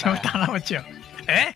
怎么打那么久？哎，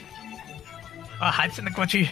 啊，还撑得过去。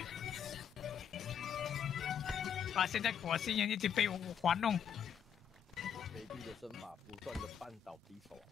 哇，现在果心人一直被我玩弄。美帝的身法不断的绊倒敌手。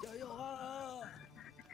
加油啊！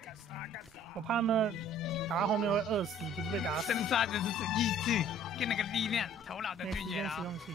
干啥干啥？我怕他们打到后面会饿死，不是被打死。生杀的就是意志跟那个力量、头脑的对决啊！间吃东西。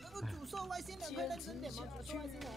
那个主兽外星人快认真点吗？主兽外星人。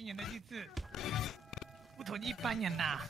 外星人的意志，不同一般人呐、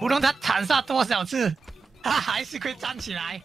无论他惨杀多少次，他还是会站起来，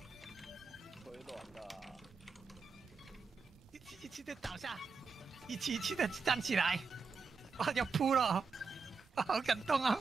腿软的。一起一起的倒下，一起一起的站起来，我，要扑了，我好感动啊！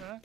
嗯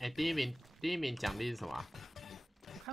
哎，第一名，第一名奖励是什么啊？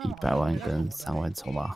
一一百万跟三万筹码。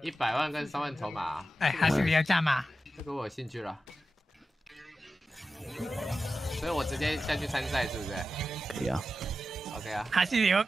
一百万跟三万筹码啊，哎，还是你要加码，这个我有兴趣了。所以我直接下去参赛是不是可以啊。？OK 啊。还是有，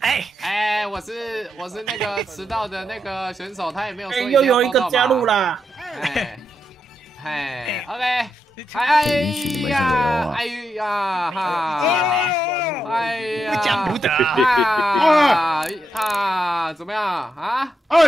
哎，哎，我是我是那个迟到的那个选手，他也没有说又有一个加入嘛。啦！哎，哎，OK，你哎呀，哎呀哈，哎呀，不讲不得啊！啊啊，怎么样啊？哎，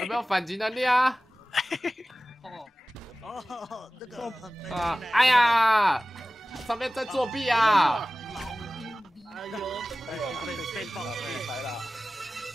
有没有反击能力啊？哦，这个啊，哎呀，上面在作弊啊！哎呦，被被被被来了，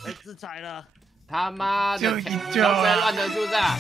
被制裁了！他妈的，就一条就啊规乱的是不是？哎，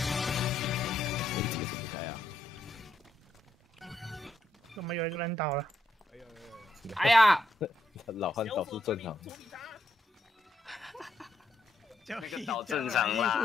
这个怎么开啊？怎么有一个人倒了，哎呀，老汉倒是正常 那个倒正常啦。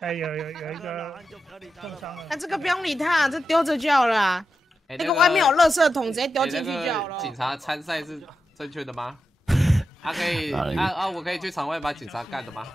哎，有有有一个 那。这个不用理他，这丢着就好了那个外面有垃圾桶，直接丢哎进去就好了。个警察参赛是正确的吗？他可以啊啊，我可以去场外把警察干的吗？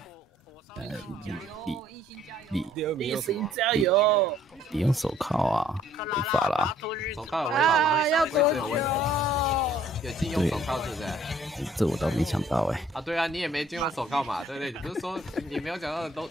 呃，你你你第二名加油！你用手铐啊？克没法啦，手铐有违法啊，吗？要多久？有禁用手铐是不是？这我倒没想到哎。啊，对啊，你也没禁用手铐嘛，对不对？你不是说你没有讲到的都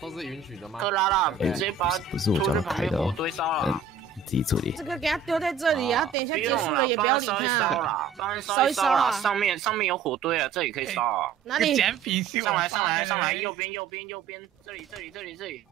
都是允许的吗？克拉拉，哎直接把他不是我叫他开的哦堆烧嗯了。，你自己处理。这个给他丢在这里啊，等一下不结束了也不要理帮他烧一烧他。啦。上面上面有火堆啊，这里可以烧啊。哪里？奖品是我上来上来上来，右边右边右边，这里这里这里这里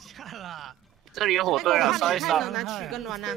下了，这里有火堆啊，我烧一烧看你太冷。了，取个暖啊。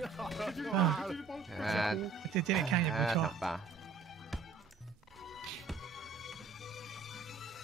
呃，在这里看也不错哎很。棒。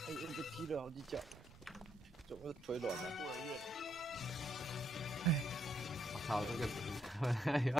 哎，被踢了好几脚，怎么腿软了？我操，这个